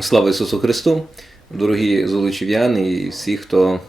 Слава Ісусу Христу! Дорогі золочів'яни і всі, хто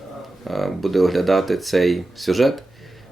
е, буде оглядати цей сюжет,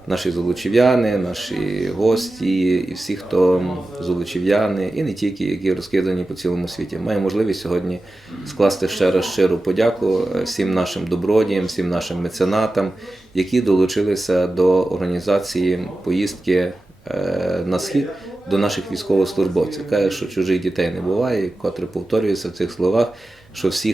наші золочів'яни, наші гості і всі, хто золочів'яни, і не тільки, які розкидані по цілому світі. Маю можливість сьогодні скласти ще раз щиру подяку е, всім нашим добродіям, всім нашим меценатам, які долучилися до організації поїздки е, на схід до наших військовослужбовців. Каже, що чужих дітей не буває, і котре повторюється в цих словах, що всі,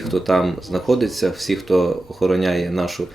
хто там знаходиться, всі, хто охороняє нашу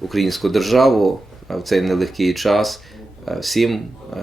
українську державу в цей нелегкий час, е, всім е,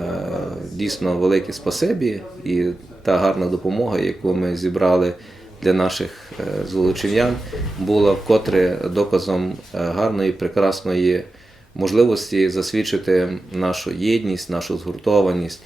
дійсно велике спасибі і та гарна допомога, яку ми зібрали для наших е, золочів'ян, була вкотре доказом гарної, прекрасної можливості засвідчити нашу єдність, нашу згуртованість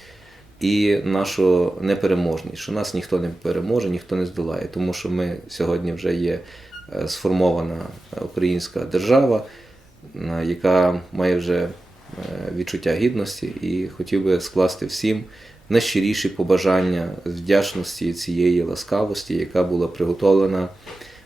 і нашу непереможність, що нас ніхто не переможе, ніхто не здолає, тому що ми сьогодні вже є е, сформована українська держава, е, яка має вже е, відчуття гідності, і хотів би скласти всім найщиріші побажання вдячності цієї ласкавості, яка була приготовлена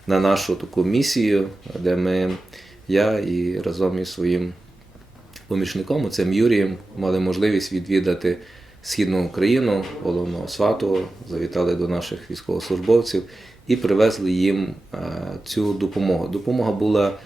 на нашу таку місію, де ми, я і разом із своїм помічником, оцем Юрієм, мали можливість відвідати східну Україну, головного Сватого, завітали до наших військовослужбовців і привезли їм е, цю допомогу. Допомога була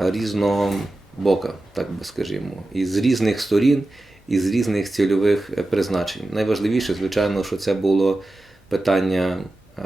е, різного бока, так би скажімо, і з різних сторін, і з різних цільових е, призначень. Найважливіше, звичайно, що це було питання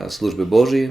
служби Божої,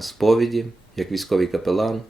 сповіді, як військовий капелан,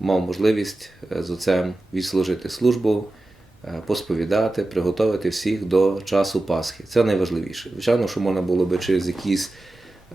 мав можливість з отцем відслужити службу, посповідати, приготувати всіх до часу Пасхи. Це найважливіше. Звичайно, що можна було би через якісь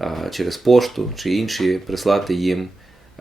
е, через пошту чи інші прислати їм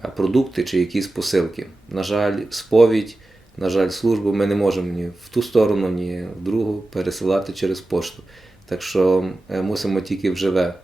е, продукти чи якісь посилки. На жаль, сповідь, на жаль, службу ми не можемо ні в ту сторону, ні в другу пересилати через пошту. Так що е, мусимо тільки вживе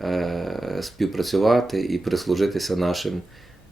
е, співпрацювати і прислужитися нашим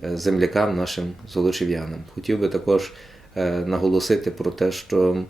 е, землякам, нашим золочів'янам. Хотів би також е, наголосити про те, що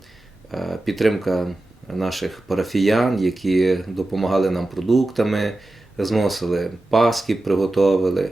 е, підтримка наших парафіян, які допомагали нам продуктами, зносили паски, приготовили.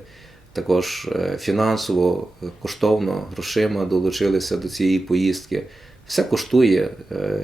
Також е, фінансово, е, коштовно, грошима долучилися до цієї поїздки. Все коштує, е,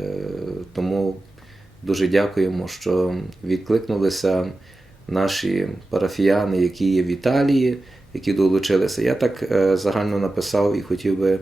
тому дуже дякуємо, що відкликнулися наші парафіяни, які є в Італії, які долучилися. Я так е, загально написав і хотів би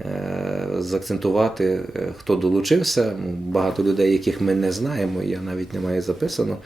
е, заакцентувати, е, хто долучився. Багато людей, яких ми не знаємо, я навіть не маю записано.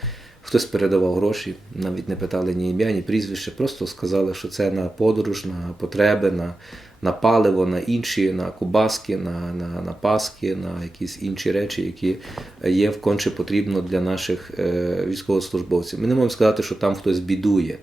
Хтось передавав гроші, навіть не питали ні ім'я, ні прізвище, просто сказали, що це на подорож, на потреби, на, на паливо, на інші, на кубаски, на, на, на паски, на якісь інші речі, які є вконче потрібно для наших е, військовослужбовців. Ми не можемо сказати, що там хтось бідує,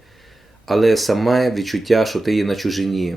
але саме відчуття, що ти є на чужині,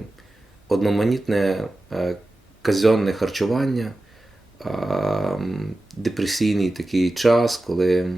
одноманітне е, казенне харчування, депресійний такий час, коли е,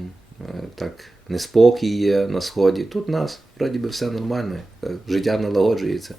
так неспокій є на сході. Тут у нас вроді би все нормально, е, життя налагоджується.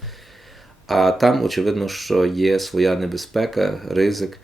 А там, очевидно, що є своя небезпека, ризик,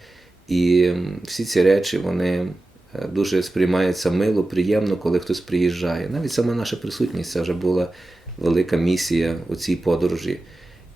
і всі ці речі вони е, дуже сприймаються мило, приємно, коли хтось приїжджає. Навіть сама наша присутність це вже була велика місія у цій подорожі.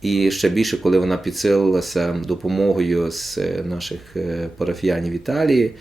І ще більше, коли вона підсилилася допомогою з е, наших е, парафіянів Італії,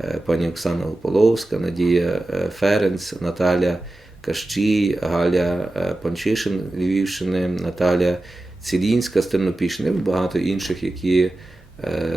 е, пані Оксана Ополовська, Надія Ференц, Наталя Кащій, Галя Панчишин Львівщини, Наталя Цілінська з Тернопільщини, багато інших, які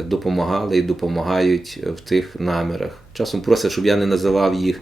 допомагали і допомагають в тих намірах. Часом просять, щоб я не називав їх.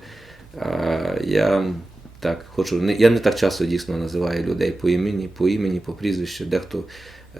Я так хочу. не- Я не так часто дійсно називаю людей по імені, по імені, по прізвищу. Дехто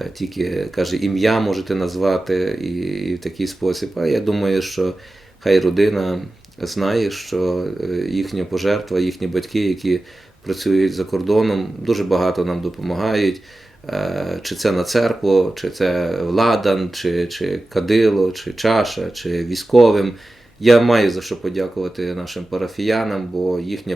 е, тільки каже, ім'я можете назвати і, і в такий спосіб. А я думаю, що хай родина знає, що е, їхня пожертва, їхні батьки, які працюють за кордоном, дуже багато нам допомагають. Е, Чи це на церкву, чи це ладан, чи, чи кадило, чи чаша, чи військовим. Я маю за що подякувати нашим парафіянам, бо їхня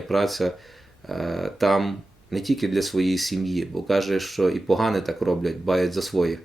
праця там не тільки для своєї сім'ї, бо каже, що і погане так роблять, дбають за своїх,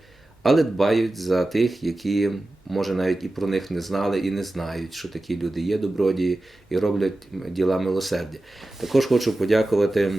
але дбають за тих, які, може, навіть і про них не знали і не знають, що такі люди є добродії і роблять діла милосердя. Також хочу подякувати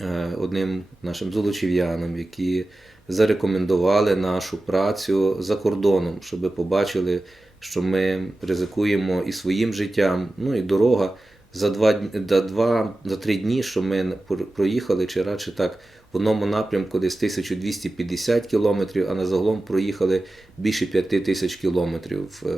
е, одним нашим золочів'янам, які зарекомендували нашу працю за кордоном, щоб побачили, що ми ризикуємо і своїм життям, ну і дорога за два, за два, за три дні, що ми проїхали, чи радше так, в одному напрямку десь 1250 кілометрів, а на загалом проїхали більше 5 тисяч кілометрів. Е,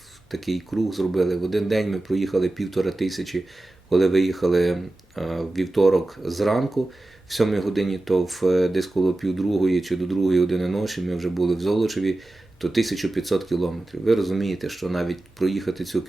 В такий круг зробили. В один день ми проїхали півтора тисячі, коли виїхали е, в вівторок зранку. В сьомій годині, то в е, десь коло півдругої чи до другої години ночі ми вже були в Золочеві, то 1500 кілометрів. Ви розумієте, що навіть проїхати цю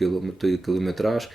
кілометраж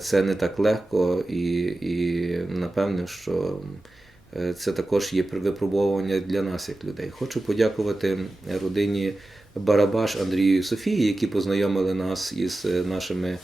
це не так легко, і, і напевне, що е, це також є випробовування для нас, як людей. Хочу подякувати родині Барабаш Андрію і Софії, які познайомили нас із е, нашими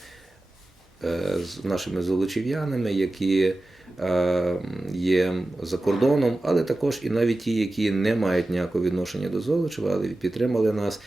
е, з нашими золочів'янами, які е, є за кордоном, але також і навіть ті, які не мають ніякого відношення до Золочева, але підтримали нас.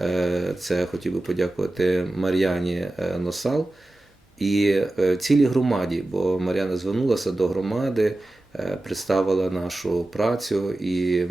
Е, Це хотів би подякувати Мар'яні е, Носал і е, цілій громаді, бо Мар'яна звернулася до громади, е, представила нашу працю і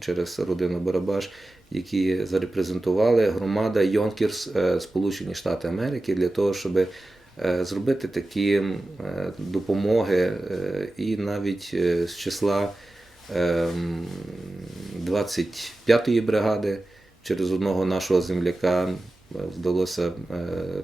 через родину Барабаш, які зарепрезентували громада Йонкірс е, Сполучені Штати Америки для того, щоб зробити такі допомоги і навіть з числа ем, 25-ї бригади через одного нашого земляка вдалося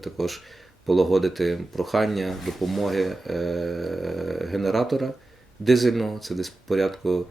також полагодити прохання допомоги е, генератора дизельного. Це десь порядку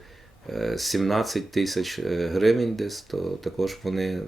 е, 17 тисяч е, гривень десь, то також вони е,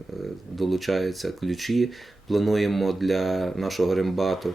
долучаються ключі. Плануємо для нашого рембату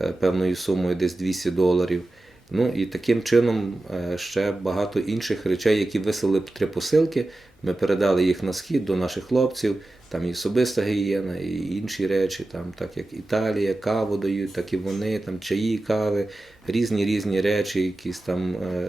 е, певною сумою десь 200 доларів. Ну і таким чином е, ще багато інших речей, які вислали три посилки. Ми передали їх на схід до наших хлопців. Там і особиста гігієна, і інші речі, там, так як Італія, каву дають, так і вони, там чаї, кави, різні різні речі, якісь там е,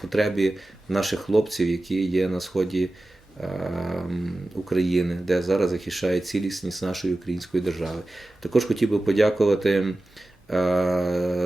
потребі наших хлопців, які є на сході е, України, де зараз захищає цілісність нашої української держави. Також хотів би подякувати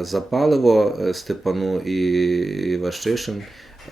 за паливо е, Степану і, Ващишин.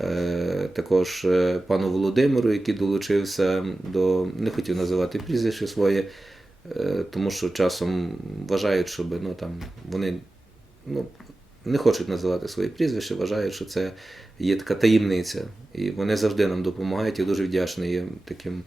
Е, Також е, пану Володимиру, який долучився до, не хотів називати прізвище своє, е, тому що часом вважають, щоб ну, там, вони ну, не хочуть називати своє прізвище, вважають, що це є така таємниця. І вони завжди нам допомагають. Я дуже вдячний таким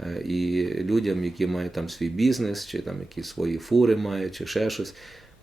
е, і людям, які мають там свій бізнес, чи там якісь свої фури мають, чи ще щось.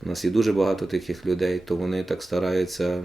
У нас є дуже багато таких людей, то вони так стараються,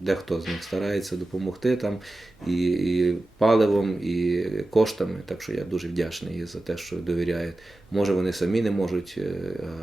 дехто з них старається допомогти там і, і паливом, і коштами. Так що я дуже вдячний за те, що довіряють. Може, вони самі не можуть, е,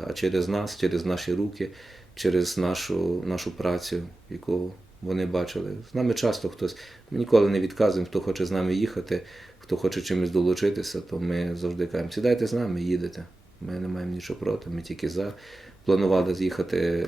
а через нас, через наші руки, через нашу, нашу працю, яку вони бачили. З нами часто хтось, ми ніколи не відказуємо, хто хоче з нами їхати, хто хоче чимось долучитися, то ми завжди кажемо, сідайте з нами, їдете. Ми не маємо нічого проти, ми тільки за. Планували з'їхати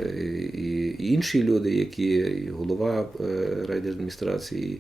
і інші люди, які і голова е, райдержадміністрації,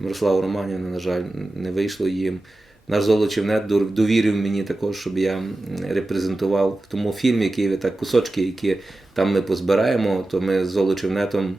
і Мирослава Романівна, на жаль, не вийшло їм. Наш Золочівнет довірив мені також, щоб я репрезентував в тому фільмі, ви так кусочки, які там ми позбираємо, то ми з Золочівнетом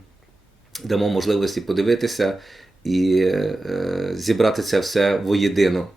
дамо можливості подивитися і е, зібрати це все воєдино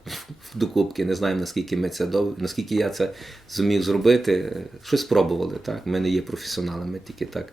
в докупки. Не знаємо, наскільки ми це дов... наскільки я це зумів зробити. Щось спробували. Так? Ми не є професіоналами, тільки так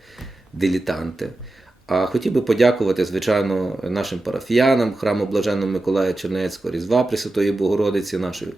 дилетанти. А хотів би подякувати, звичайно, нашим парафіянам храму Блаженного Миколая Чернецького, Різдва Пресвятої Богородиці, наших,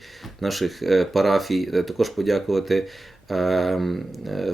наших е, парафій. Е, Також подякувати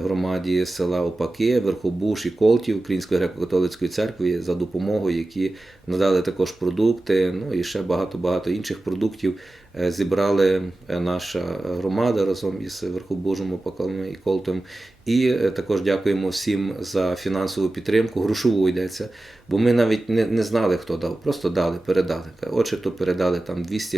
громаді села Опаки, Верхобуш і Колтів Української греко-католицької церкви за допомогу, які надали також продукти, ну і ще багато-багато інших продуктів е, зібрали е, наша громада разом із Верхобужем, Опаками і Колтом. І е, також дякуємо всім за фінансову підтримку, грошову йдеться, бо ми навіть не, не знали, хто дав, просто дали, передали. Отже, то передали там 200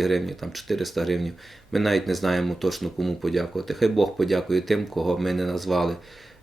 гривень, там 400 гривень. Ми навіть не знаємо точно кому подякувати. Хай Бог подякує тим, кого ми не назвали.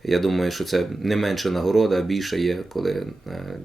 Я думаю, що це не менша нагорода, а більше є, коли е,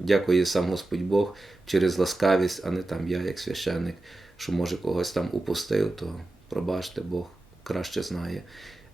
дякує сам Господь Бог через ласкавість, а не там я, як священник, що може когось там упустив, то пробачте, Бог краще знає.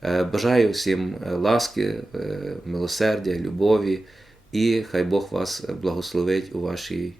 Е, Бажаю всім е, ласки, милосердя, любові і хай Бог вас благословить у вашій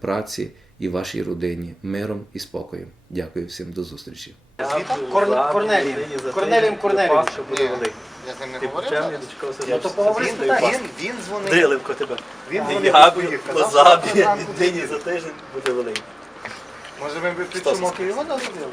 праці і вашій родині миром і спокоєм. Дякую всім до зустрічі. Корн- Корнелієм. Корнелієм Корнелієм. Я з ним не говорив. зараз. Ну то поговори Він, спитай. він, він дзвонив. Дриливко тебе. Він дзвонив Я б казав, що нині за тиждень буде великий. Може ми б підсумок і його народили?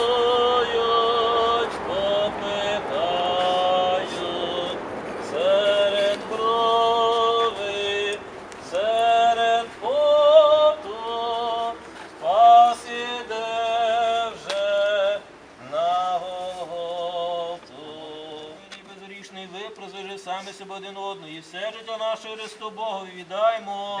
Себе один одного, і все життя наше Христу Богу віддаймо.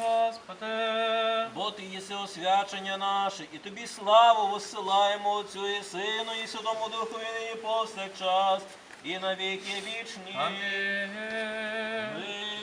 Господи. Бо ти єси освячення наше, і тобі славу воссилаємо Отцю і Сину, і Святому Духові і повсякчас, і на віки вічні.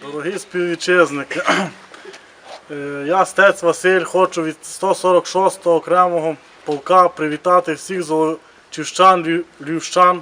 Дорогі співвітчизники, е, я стець Василь, хочу від 146-го окремого полка привітати всіх золочівщан, лю- львівщан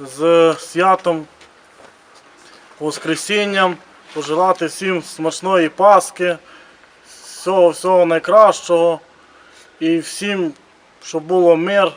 з святом Воскресінням, пожелати всім смачної Пасхи, всього всього найкращого і всім, щоб було мир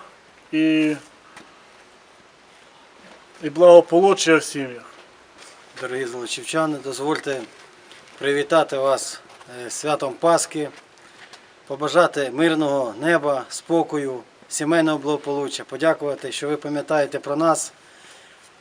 і, і благополуччя в сім'ях. Дорогі золочівчани, дозвольте привітати вас е, святом Пасхи, побажати мирного неба, спокою, сімейного благополуччя, подякувати, що ви пам'ятаєте про нас,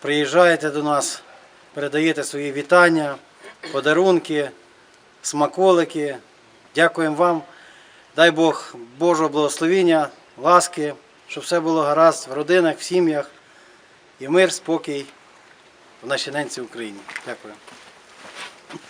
приїжджаєте до нас, передаєте свої вітання, подарунки, смаколики. Дякуємо вам. Дай Бог Божого благословіння, ласки, щоб все було гаразд в родинах, в сім'ях і мир, спокій в нашій ненці Україні. Дякую.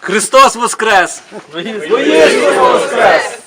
Христос Воскрес! Воскрес!